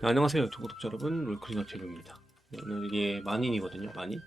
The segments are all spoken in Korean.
네, 안녕하세요 유튜브 구독자 여러분. 롤클리너 TV입니다. 오늘 이게 만인이거든요 만인.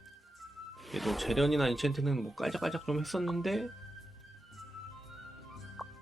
얘도 재련이나 인챈트는 뭐 깔짝깔짝 좀 했었는데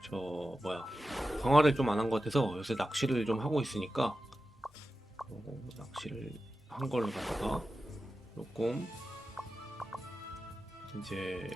저 뭐야 강화를 좀 안 한 것 같아서 요새 낚시를 좀 하고 있으니까 어, 낚시를 한 걸로 갖다가 조금 이제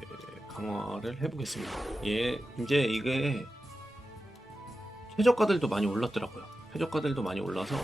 강화를 해보겠습니다. 얘 이제 이게 최저가들도 많이 올랐더라고요 최저가들도 많이 올라서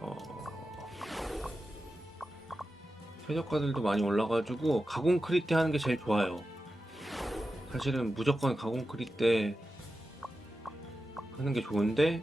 어... 최저가들도 많이 올라가지고 가공 크릿 때 하는 게 제일 좋아요. 사실은 무조건 가공 크릿 때 하는 게 좋은데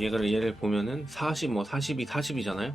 얘를 얘를 보면은 40, 뭐 42, 40이잖아요.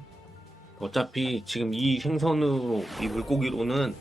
어차피 지금 이 생선으로 이 물고기로는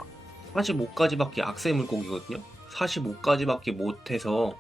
45까지밖에 악세 물고기거든요. 45까지밖에 못해서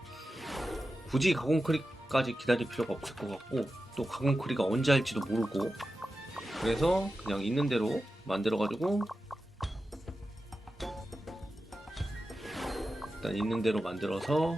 굳이 가공크리까지 기다릴 필요가 없을 것 같고 또 가공크리가 언제 할지도 모르고 그래서 그냥 있는 대로 만들어가지고 일단 있는 대로 만들어서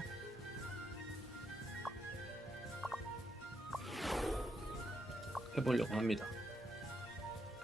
해보려고 합니다.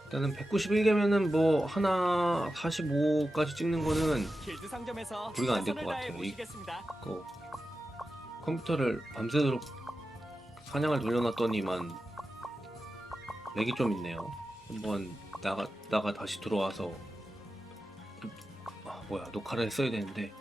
일단은 191개면은 뭐 하나 45까지 찍는 거는 우리가 안 될것 최선을 다해 같아요. 이-. 그 컴퓨터를 밤새도록 사냥을 돌려놨더니만 렉이 좀 있네요. 한번 나가 나가 다시 들어와서 아 뭐야 녹화를 했어야 되는데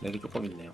렉이 조금 있네요.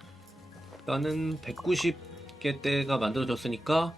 일단은 190개 대가 만들어졌으니까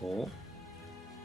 뭐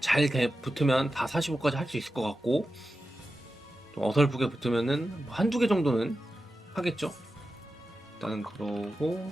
잘 붙으면 다 45까지 할 수 있을 것 같고 좀 어설프게 붙으면은 뭐 한두 개 정도는 하겠죠. 일단은 그러고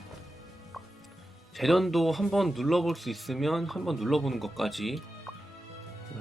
재련도 한번 눌러볼 수 있으면 한번 눌러보는 것까지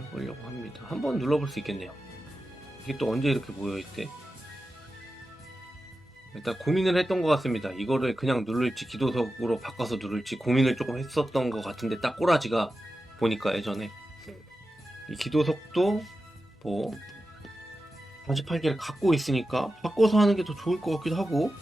해보려고 합니다. 한번 눌러볼 수 있겠네요. 이게 또 언제 이렇게 모여있대? 일단 고민을 했던 것 같습니다. 이거를 그냥 누를지 기도석으로 바꿔서 누를지 고민을 조금 했었던 것 같은데 딱 꼬라지가 보니까 예전에 이 기도석도 뭐 48개를 갖고 있으니까 바꿔서 하는 게 더 좋을 것 같기도 하고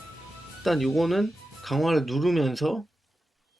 일단 요거는 강화를 누르면서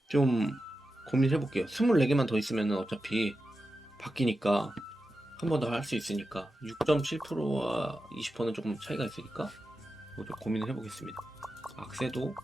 좀 고민해 볼게요. 24개만 더 있으면 어차피 바뀌니까 한 번 더 할 수 있으니까 6.7%와 20%는 조금 차이가 있으니까 이거 좀 고민을 해보겠습니다. 악세도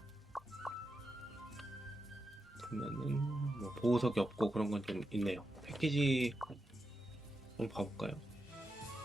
보면은 뭐 보호석이 없고 그런 건 좀 있네요. 패키지 한번 봐볼까요?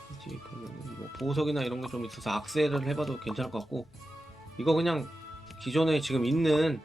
패키지 보면은 뭐 보호석이나 이런 게 좀 있어서 악세를 해봐도 괜찮을 것 같고 이거 그냥 기존에 지금 있는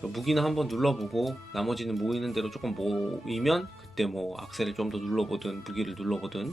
무기는 한번 눌러보고 나머지는 모이는 대로 조금 모이면 그때 뭐 악셀을 좀 더 눌러보든 무기를 눌러보든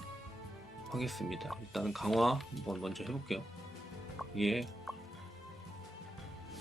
하겠습니다. 일단은 강화 한번 먼저 해볼게요. 이게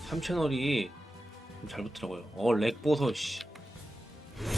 3채널이 좀 잘 붙더라고요. 어, 렉 보소, 씨.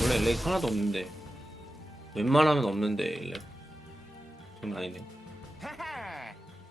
원래 렉 하나도 없는데. 웬만하면 없는데, 렉. 장난 아니네.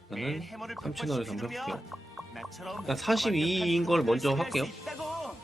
나는 3채널에서 한번 해볼게요. 일단 42인 걸 먼저 할게요.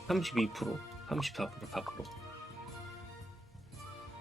32%, 34%, 4%.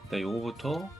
일단 요거부터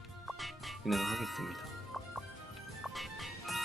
진행하겠습니다.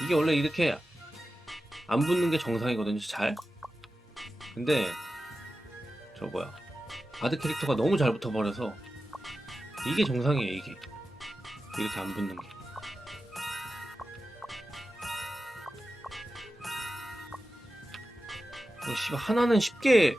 이게 원래 이렇게 안 붙는 게 정상이거든요, 잘. 근데 저 뭐야 바드 캐릭터가 너무 잘 붙어버려서 이게 정상이에요, 이게. 이렇게 안 붙는 게. 어, 씨발 하나는 쉽게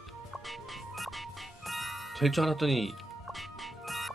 될 줄 알았더니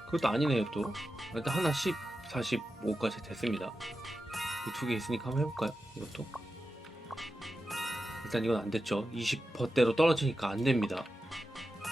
그것도 아니네요 또. 일단 하나 10, 45까지 됐습니다. 이 두 개 있으니까 한번 해볼까요? 이것도? 일단 이건 안 됐죠. 20%대로 떨어지니까 안 됩니다.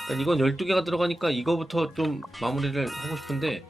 일단 이건 12개가 들어가니까 이거부터 좀 마무리를 하고 싶은데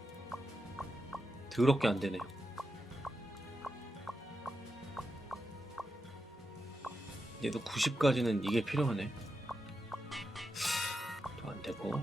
더럽게 안 되네요. 얘도 90까지는 이게 필요하네. 또 안 되고.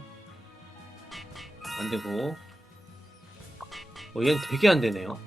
안 되고. 어, 얘는 되게 안 되네요.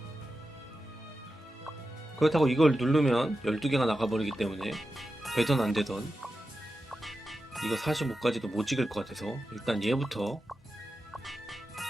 그렇다고 이걸 누르면 12개가 나가버리기 때문에 되던 안 되던 이거 45까지도 못 찍을 것 같아서 일단 얘부터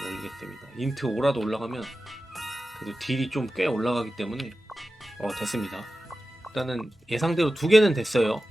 올리겠습니다. 인트 5라도 올라가면 그래도 딜이 좀 꽤 올라가기 때문에 어 됐습니다 일단은 예상대로 두 개는 됐어요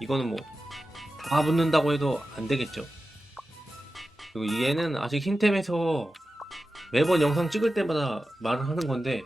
이거는 뭐다다 붙는다고 해도 안 되겠죠. 그리고 얘는 아직 흰템에서 매번 영상 찍을 때마다 말을 하는 건데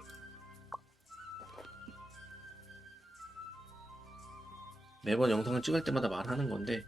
매번 영상을 찍을 때마다 말하는 건데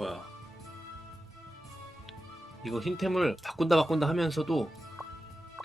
뭐야? 이거 흰템을 바꾼다 바꾼다 하면서도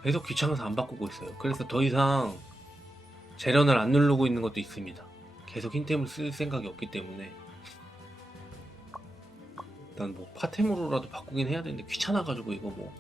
계속 귀찮아서 안 바꾸고 있어요. 그래서 더 이상 재련을 안 누르고 있는 것도 있습니다. 계속 흰템을 쓸 생각이 없기 때문에. 일단 뭐 파템으로라도 바꾸긴 해야 되는데 귀찮아가지고 이거 뭐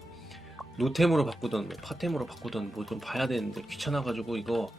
노템으로 바꾸던 뭐 파템으로 바꾸던 뭐 좀 봐야 되는데 귀찮아가지고 이거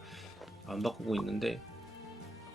안 바꾸고 있는데.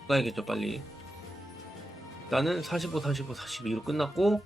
바꿔야겠죠 빨리 일단은 45, 45, 42로 끝났고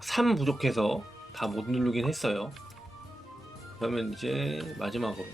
3 부족해서 다 못 누르긴 했어요. 그러면 이제 마지막으로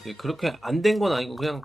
이제 그렇게 안 된 건 아니고 그냥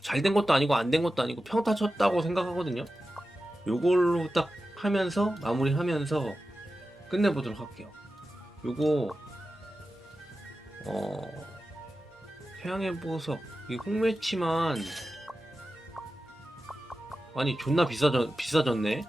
잘 된 것도 아니고 안 된 것도 아니고 평타 쳤다고 생각하거든요. 요걸로 딱 하면서 마무리하면서 끝내보도록 할게요. 요거 어 태양의 보석 이 홍매치만 아니 존나 비싸졌 비싸졌네.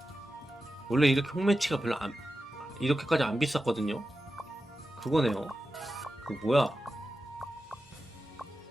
원래 이렇게 홍매치가 별로 안 이렇게까지 안 비쌌거든요. 그거네요. 그 뭐야?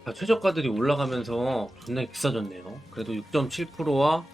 다 최저가들이 올라가면서 존나 비싸졌네요. 그래도 6.7%와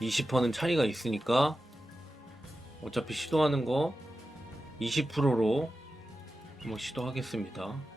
20%는 차이가 있으니까 어차피 시도하는 거 20%로 한번 시도하겠습니다.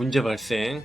문제 발생.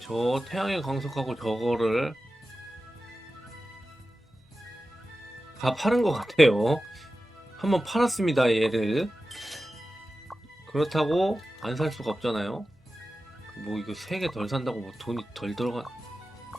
저 태양의 광석하고 저거를 다 파는 것 같아요. 한번 팔았습니다, 얘를. 그렇다고 안 살 수가 없잖아요. 뭐 이거 3개 덜 산다고 뭐 돈이 덜 들어가,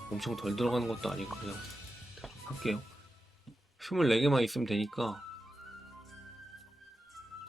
엄청 덜 들어가는 것도 아니고 그냥 할게요. 24개만 있으면 되니까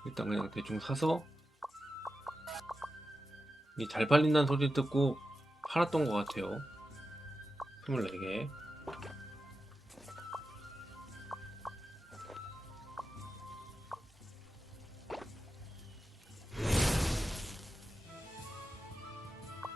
일단 그냥 대충 사서 이잘 팔린다는 소리 듣고 팔았던 것 같아요. 24개.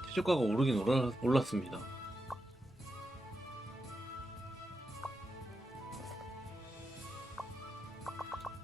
최저가가 오르긴 올랐습니다.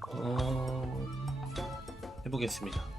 어... 해보겠습니다.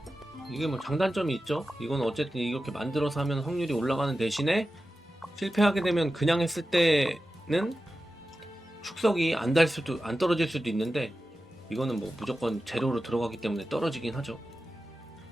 이게 뭐 장단점이 있죠. 이건 어쨌든 이렇게 만들어서 하면 확률이 올라가는 대신에 실패하게 되면 그냥 했을 때는 축석이 안 달 수도 안 떨어질 수도 있는데 이거는 뭐 무조건 재료로 들어가기 때문에 떨어지긴 하죠.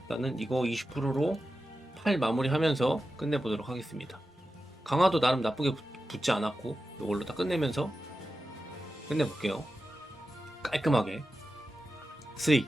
일단은 이거 20%로 팔 마무리하면서 끝내보도록 하겠습니다. 강화도 나름 나쁘게 붙- 붙지 않았고 이걸로 다 끝내면서 끝내볼게요. 깔끔하게 3, 2, 1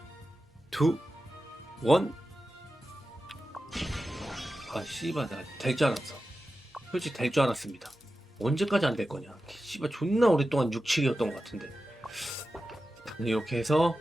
아 씨발 나 될 줄 알았어. 솔직히 될 줄 알았습니다. 언제까지 안 될 거냐. 씨발 존나 오랫동안 6, 7이었던 것 같은데. 이렇게 해서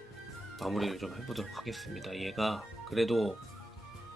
마무리를 좀 해보도록 하겠습니다. 얘가 그래도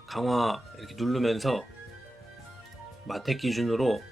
강화 이렇게 누르면서 마텍 기준으로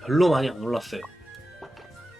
별로 많이 안 올랐어요.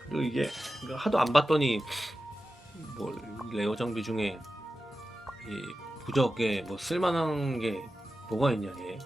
그리고 이게 하도 안 봤더니 뭐 레어 장비 중에 이 부적에 뭐 쓸만한 게 뭐가 있냐 얘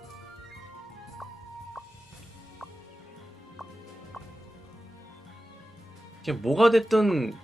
그냥 뭐가 됐든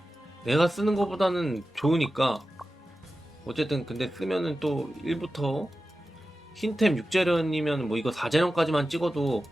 내가 쓰는 것보다는 좋으니까 어쨌든 근데 쓰면은 또 1부터 흰템 6재련이면 뭐 이거 4재련까지만 찍어도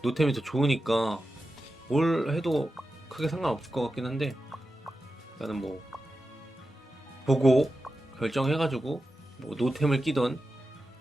노템이 더 좋으니까 뭘 해도 크게 상관없을 것 같긴 한데 나는 뭐 보고 결정해가지고 뭐 노템을 끼든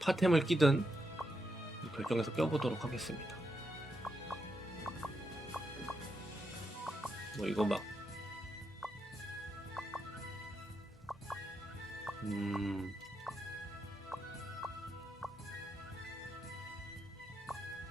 파템을 끼든 결정해서 껴보도록 하겠습니다. 뭐 이거 막 음.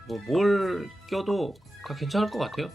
뭐 뭘 껴도 다 괜찮을 것 같아요.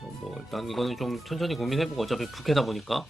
어, 뭐 일단 이거는 좀 천천히 고민해보고 어차피 부캐다 보니까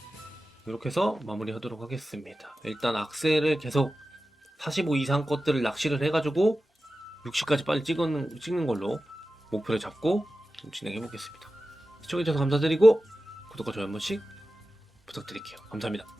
이렇게 해서 마무리하도록 하겠습니다. 일단 악셀을 계속 45 이상 것들을 낚시를 해가지고 60까지 빨리 찍는, 찍는 걸로 목표를 잡고 좀 진행해보겠습니다. 시청해주셔서 감사드리고 구독과 좋아요 한 번씩 부탁드릴게요. 감사합니다.